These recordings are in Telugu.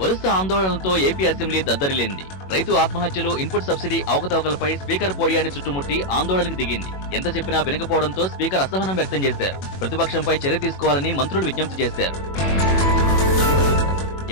వరుస ఆందోళనలతో ఏపీ అసెంబ్లీ దద్దరిల్లింది. రైతు ఆత్మహత్యలు ఇన్పుట్ సబ్సిడీ అవకతవకలపై స్పీకర్ పోడియాన్ని చుట్టుముట్టి ఆందోళనకు దిగింది. ఎంత చెప్పినా వినకపోవడంతో స్పీకర్ అసహనం వ్యక్తం చేశారు. ప్రతిపక్షంపై చర్య తీసుకోవాలని మంత్రులు విజ్ఞప్తి చేశారు.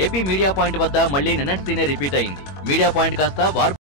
ఏపీ మీడియా పాయింట్ వద్ద మళ్ళీ నిన్నటి సీనే రిపీట్ అయింది. మీడియా పాయింట్ కాస్త వార్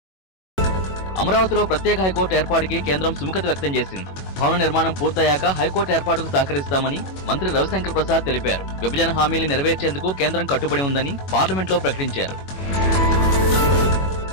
అమరావతిలో ప్రత్యేక హైకోర్టు ఏర్పాటుకి కేంద్రం సుముఖత వ్యక్తం చేసింది. భవన నిర్మాణం పూర్తయ్యాక హైకోర్టు ఏర్పాటుకు సహకరిస్తామని మంత్రి రవిశంకర్ ప్రసాద్ తెలిపారు. విభజన హామీలు నెరవేర్చేందుకు కేంద్రం కట్టుబడి ఉందని పార్లమెంట్లో ప్రకటించారు.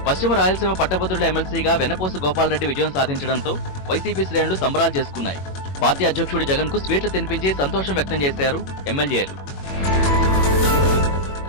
పశ్చిమ రాయలసీమ పట్టభద్రుల ఎమ్మెల్సీగా వెనపోసు గోపాలరెడ్డి విజయం సాధించడంతో వైసీపీ శ్రేణులు సంబరాలు చేసుకున్నాయి. పార్టీ అధ్యక్షుడు జగన్కు స్వీట్లు తినిపించి సంతోషం వ్యక్తం చేశారు ఎమ్మెల్యేలు.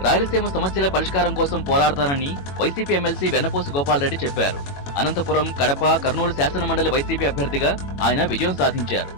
రాయలసీమ సమస్యల పరిష్కారం కోసం పోరాడతానని వైసీపీ ఎమ్మెల్సీ వెనపోసు గోపాల్ రెడ్డి చెప్పారు. అనంతపురం కడప కర్నూలు శాసనమండలి వైసీపీ అభ్యర్థిగా ఆయన విజయం సాధించారు.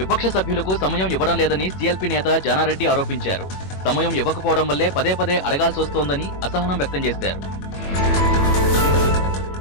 విపక్ష సభ్యులకు సమయం ఇవ్వడం లేదని సీఎల్పీ నేత జానారెడ్డి ఆరోపించారు. సమయం ఇవ్వకపోవడం వల్లే పదే పదే అడగాల్సి వస్తోందని అసహనం వ్యక్తం చేశారు.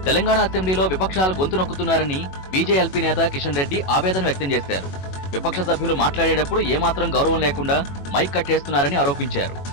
తెలంగాణ అసెంబ్లీలో విపక్షాలు గొంతు నొక్కుతున్నారని బీజేఎల్పీ నేత కిషన్ రెడ్డి ఆవేదన వ్యక్తం చేశారు. విపక్ష సభ్యులు మాట్లాడేటప్పుడు ఏమాత్రం గౌరవం లేకుండా మైక్ కట్టేస్తున్నారని ఆరోపించారు.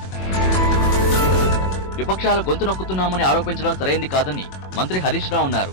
విపక్షాల గొంతు నొక్కుతున్నామని ఆరోపించడం సరైంది కాదని మంత్రి హరీష్ రావు అన్నారు.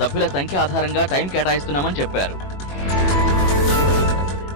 సభ్యుల సంఖ్య ఆధారంగా టైం కేటాయిస్తున్నామని చెప్పారు.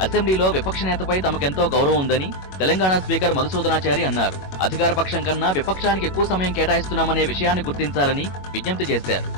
అసెంబ్లీలో విపక్ష నేతపై తమకెంతో గౌరవం ఉందని తెలంగాణ స్పీకర్ మధుసూదనాచారి అన్నారు. అధికార పక్షం కన్నా విపక్షానికి ఎక్కువ సమయం కేటాయిస్తున్నామనే విషయాన్ని గుర్తించాలని విజ్ఞప్తి చేశారు.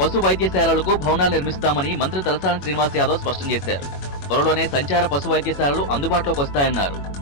పశు వైద్యశాలలకు భవనాలు నిర్మిస్తామని మంత్రి తలసాని శ్రీనివాస్ యాదవ్ స్పష్టం చేశారు. త్వరలోనే సంచార పశు వైద్యశాలలు అందుబాటులోకి వస్తాయన్నారు.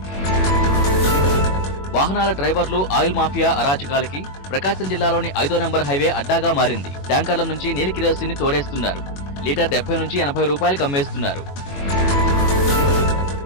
వాహనాల డ్రైవర్లు ఆయిల్ మాఫియా అరాచకాలకి ప్రకాశం జిల్లాలోని ఐదో నంబర్ హైవే అడ్డాగా మారింది. ట్యాంకర్ల నుంచి నీరు కిరోసిన్ తోడేస్తున్నారు. లీటర్ డెబ్బై నుంచి ఎనభై రూపాయలు అమ్మేస్తున్నారు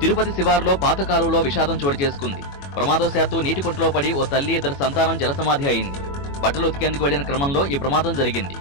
తిరుపతి శివార్లో పాతకాలంలో విషాదం చోటు చేసుకుంది. ప్రమాదవశాత్తు నీటి కుంటలో పడి ఓ తల్లి ఇద్దరు సంతానం జలసమాధి అయింది. బట్టలు ఉతికేందుకు వెళ్ళిన క్రమంలో ఈ ప్రమాదం జరిగింది.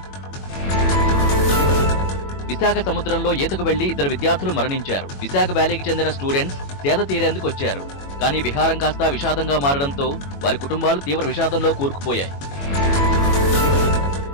విశాఖ సముద్రంలో ఈతకు వెళ్ళి ఇద్దరు విద్యార్థులు మరణించారు. విశాఖ వ్యాలీకి చెందిన స్టూడెంట్స్ సేద తీరేందుకు వచ్చారు. కానీ విహారం కాస్త విషాదంగా మారడంతో వారి కుటుంబాలు తీవ్ర విషాదంలో కూరుకుపోయాయి.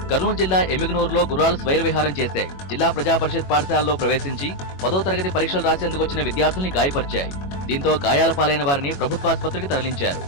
కర్నూలు జిల్లా ఎమిగనూరులో గుర్రాలు స్వైర విహారం చేశాయి జిల్లా ప్రజా పరిషత్ పాఠశాలలో ప్రవేశించి పదో తరగతి పరీక్షలు రాసేందుకు వచ్చిన విద్యార్థుల్ని గాయపరిచాయి. దీంతో గాయాల పాలైన వారిని ప్రభుత్వాసుపత్రికి తరలించారు.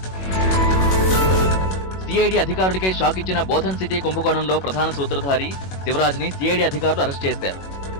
సిఐడి అధికారులకే షాక్ ఇచ్చిన బోధన్ సిటీ కుంభకోణంలో ప్రధాన సూత్రధారి శివరాజ్ని సిఐడి అధికారులు అరెస్ట్ చేశారు.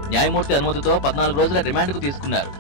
న్యాయమూర్తి అనుమతితో పద్నాలుగు రోజుల రిమాండ్కు తీసుకున్నారు.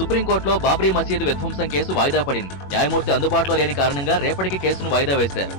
సుప్రీంకోర్టులో బాబ్రీ మసీదు విధ్వంసం కేసు వాయిదా పడింది. న్యాయమూర్తి అందుబాటులో లేని కారణంగా రేపటికి కేసును వాయిదా వేశారు.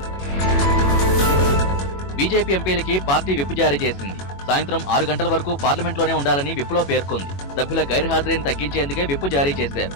బీజేపీ ఎంపీలకి పార్టీ విప్ జారీ చేసింది. సాయంత్రం ఆరు గంటల వరకు పార్లమెంట్లోనే ఉండాలని విప్లో పేర్కొంది. సభ్యుల గైర్హాజరీని తగ్గించేందుకే విప్పు జారీ చేశారు.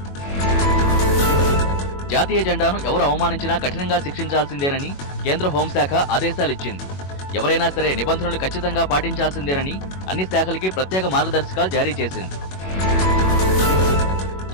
జాతీయ జెండాను ఎవరు అవమానించినా కఠినంగా శిక్షించాల్సిందేనని కేంద్ర హోంశాఖ ఆదేశాలిచ్చింది. ఎవరైనా సరే నిబంధనలు ఖచ్చితంగా పాటించాల్సిందేనని అన్ని శాఖలకి ప్రత్యేక మార్గదర్శకాలు జారీ చేసింది.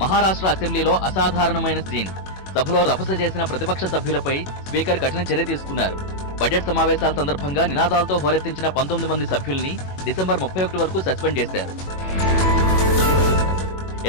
మహారాష్ట్ర అసెంబ్లీలో అసాధారణమైన సీన్. సభలో రభస చేసిన ప్రతిపక్ష సభ్యులపై స్పీకర్ కఠిన చర్య తీసుకున్నారు. బడ్జెట్ సమావేశాల సందర్భంగా నినాదాలతో హోరెత్తించిన పంతొమ్మిది మంది సభ్యుల్ని డిసెంబర్ ముప్పై ఒకటి వరకు సస్పెండ్ చేశారు.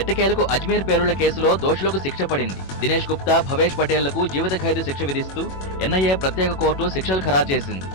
ఎట్టకేలకు అజ్మీర్ పేరుల కేసులో దోషులకు శిక్ష పడింది. దినేష్ గుప్తా భవేష్ పటేళ్ళకు జీవిత ఖైదు శిక్ష విధిస్తూ ఎన్ఐఏ ప్రత్యేక కోర్టు శిక్షలు ఖరారు చేసింది.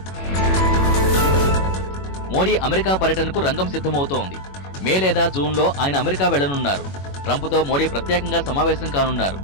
మోడీ అమెరికా పర్యటనకు రంగం సిద్ధమవుతోంది. మే లేదా జూన్లో ఆయన అమెరికా వెళ్ళనున్నారు ట్రంప్తో మోడీ ప్రత్యేకంగా సమావేశం కానున్నారు.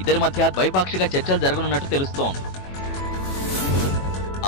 ఇద్దరి మధ్య ద్వైపాక్షిక చర్చలు జరగనున్నట్టు తెలుస్తోంది.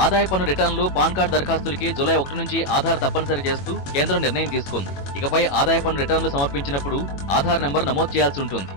ఆదాయ పన్ను రిటర్న్లు పాన్ కార్డు దరఖాస్తులకి జూలై ఒకటి నుంచి ఆధార్ తప్పనిసరి చేస్తూ కేంద్రం నిర్ణయం తీసుకుంది. ఇకపై ఆదాయ పన్ను రిటర్న్లు సమర్పించినప్పుడు ఆధార్ నెంబర్ నమోదు చేయాల్సి ఉంటుంది.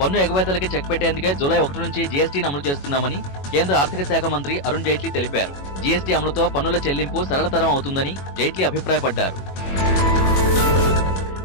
పన్ను ఎగవేతలకి చెక్ పెట్టేందుకే జూలై ఒకటి నుంచి జీఎస్టీని అమలు చేస్తున్నామని కేంద్ర ఆర్థిక శాఖ మంత్రి అరుణ్ జైట్లీ తెలిపారు. జీఎస్టీ అమలుతో పన్నుల చెల్లింపు సరళతరం అవుతుందని జైట్లీ అభిప్రాయపడ్డారు.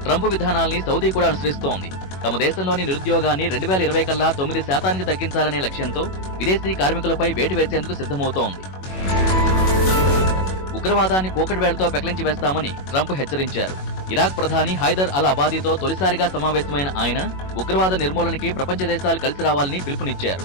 ట్రంప్ విధానాల్ని సౌదీ కూడా అనుసరిస్తోంది. తమ దేశంలోని నిరుద్యోగాన్ని రెండు వేల ఇరవై కల్లా తొమ్మిది శాతానికి తగ్గించాలనే లక్ష్యంతో విదేశీ కార్మికులపై వేటు వేసేందుకు సిద్ధమవుతోంది. ఉగ్రవాదాన్ని పోకెట్ పెకలించి వేస్తామని ట్రంప్ హెచ్చరించారు. ఇరాక్ ప్రధాని హైదర్ అల్ అబాదీతో తొలిసారిగా సమావేశమైన ఆయన ఉగ్రవాద నిర్మూలనకి ప్రపంచ దేశాలు కలిసి రావాలని పిలుపునిచ్చారు.